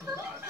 Come on.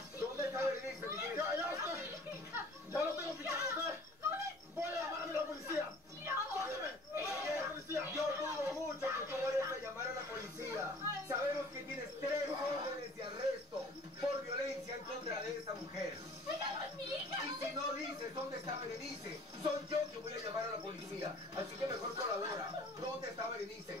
Está Berenice, soy yo que voy a llamar a la policía. Así que mejor colabora. ¿Dónde está Berenice?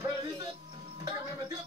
Berenice, que me metió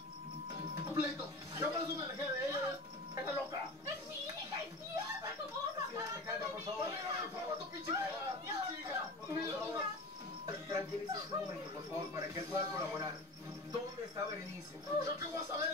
un pleito. Yo por eso me alejé de ella. ¡Está loca! ¡Es mi hija, idiota! ¿Cómo vas Sí, Alejandra, por favor. ¡Por favor, tu pinche hija! ¡Tu pinche hija! Tranquilízate un momento, por favor, para que él pueda colaborar. ¿Dónde está Berenice? ¿Yo qué voy a saber?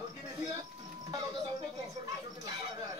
No tienes ningún- a de ninguna tampoco. información que nos pueda dar.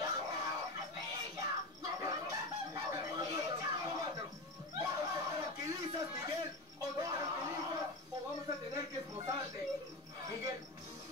¿O te tranquilizas, Miguel? ¿O te tranquilizas? ¿O vamos a tener que esposarte? Miguel,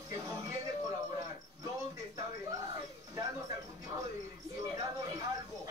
que conviene colaborar. ¿Dónde está Berenice? Danos algún tipo de dirección, danos algo.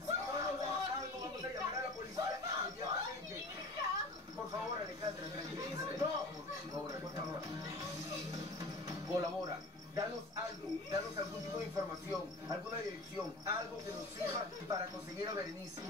Si no nos das algo, vamos a llamar a la policía inmediatamente. Por favor, Alejandra, tranquilízate. No. Colabora, por favor. Colabora. Danos algo, danos algún tipo de información, alguna dirección, algo que nos sirva para conseguir a Berenice. A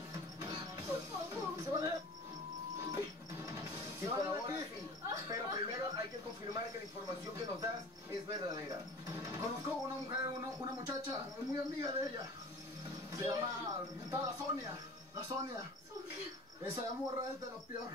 ir. Si colabora, sí. Pero primero hay que confirmar que la información que nos das es verdadera. Conozco una mujer, una, una muchacha, muy amiga de ella. Se llama está la Sonia. La Sonia. Esa morra es de lo peor.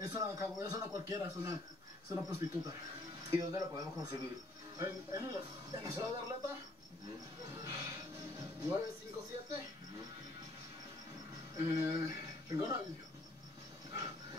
Es una, es una cualquiera, es una, es una prostituta. ¿Y dónde la podemos conseguir? En, en, la, en la ciudad de Arleta. 957. Eh, Rincón.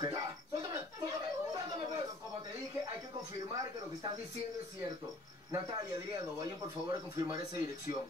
Ya, suéltame, suéltame, suéltame pues. Bueno, como te dije, hay que confirmar que lo que estás diciendo es cierto. Natalia, Adriano, vayan por favor a confirmar esa dirección.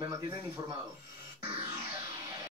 Me mantienen informado.